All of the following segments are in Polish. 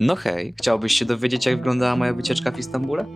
No hej, chciałbyś się dowiedzieć, jak wyglądała moja wycieczka w Istambule?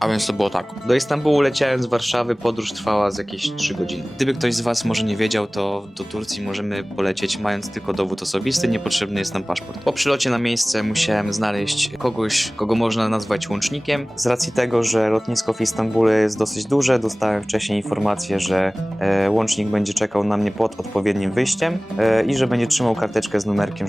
A więc to było tak. Do Istambułu leciałem z Warszawy, podróż trwała z jakieś 3 godziny. Gdyby ktoś z Was może nie wiedział, to do Turcji możemy polecieć mając tylko dowód osobisty, niepotrzebny jest nam paszport. Po przylocie na miejsce musiałem znaleźć kogoś, kogo można nazwać łącznikiem. Z racji tego, że lotnisko w Istambule jest dosyć duże, dostałem wcześniej informację, że e, łącznik będzie czekał na mnie pod odpowiednim wyjściem e, i że będzie trzymał karteczkę z numerkiem,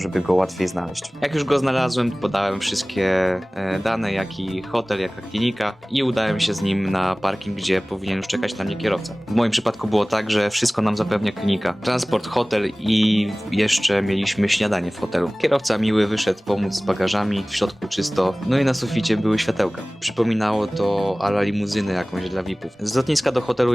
żeby go łatwiej znaleźć. Jak już go znalazłem, podałem wszystkie e, dane, jak i hotel, jaka klinika i udałem się z nim na parking, gdzie powinien już czekać na mnie kierowca. W moim przypadku było tak, że wszystko nam zapewnia klinika. Transport, hotel i jeszcze mieliśmy śniadanie w hotelu. Kierowca miły wyszedł pomóc z bagażami, w środku czysto, no i na suficie były światełka. Przypominało to ala limuzyny jakąś dla VIP-ów. Z lotniska do hotelu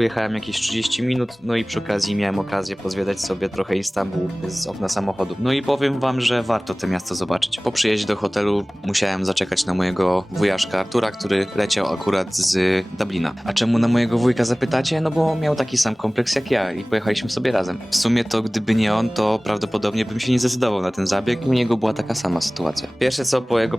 jechałem jakieś 30 minut, no i przy okazji miałem okazję pozwiedzać sobie trochę Istanbul z okna samochodu. No i powiem wam, że warto to miasto zobaczyć. Po przyjeździe do hotelu musiałem zaczekać na mojego wujaszka Artura, który leciał akurat z Dublina. A czemu na mojego wujka zapytacie? No bo miał taki sam kompleks jak ja i pojechaliśmy sobie razem. W sumie to gdyby nie on, to prawdopodobnie bym się nie zdecydował na ten zabieg i u niego była taka sama sytuacja. Pierwsze co po jego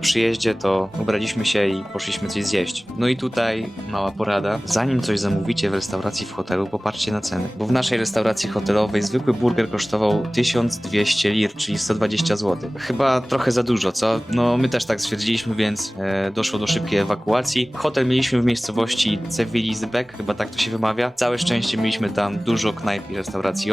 przyjeździe to ubraliśmy się i poszliśmy coś zjeść. No i tutaj mała porada. Zanim coś zamówicie w restauracji w hotelu, popatrzcie na ceny. Bo w naszej restauracji hotelowej zwykły burger kosztował 1200 lir, czyli 120 zł. Chyba trochę za dużo, co? No my też tak stwierdziliśmy, więc e, doszło do szybkiej ewakuacji. Hotel mieliśmy w miejscowości Cewilisbek, chyba tak to się wymawia. Całe szczęście mieliśmy tam dużo knajp i restauracji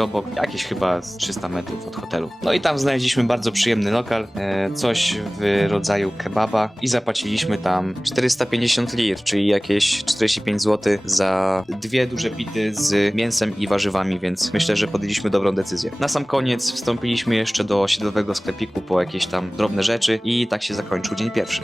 obok, jakieś chyba z 300 metrów od hotelu. No i tam znaleźliśmy bardzo przyjemny lokal, e, coś w rodzaju kebaba i zapłaciliśmy tam 450 lir, czyli jakieś 45 zł za dwie duże pity z mięsem i warzywami, więc myślę, że podjęliśmy dobrą decyzję. Na sam koniec wstąpiliśmy jeszcze do osiedlowego sklepiku po jakieś tam drobne rzeczy i tak się zakończył dzień pierwszy.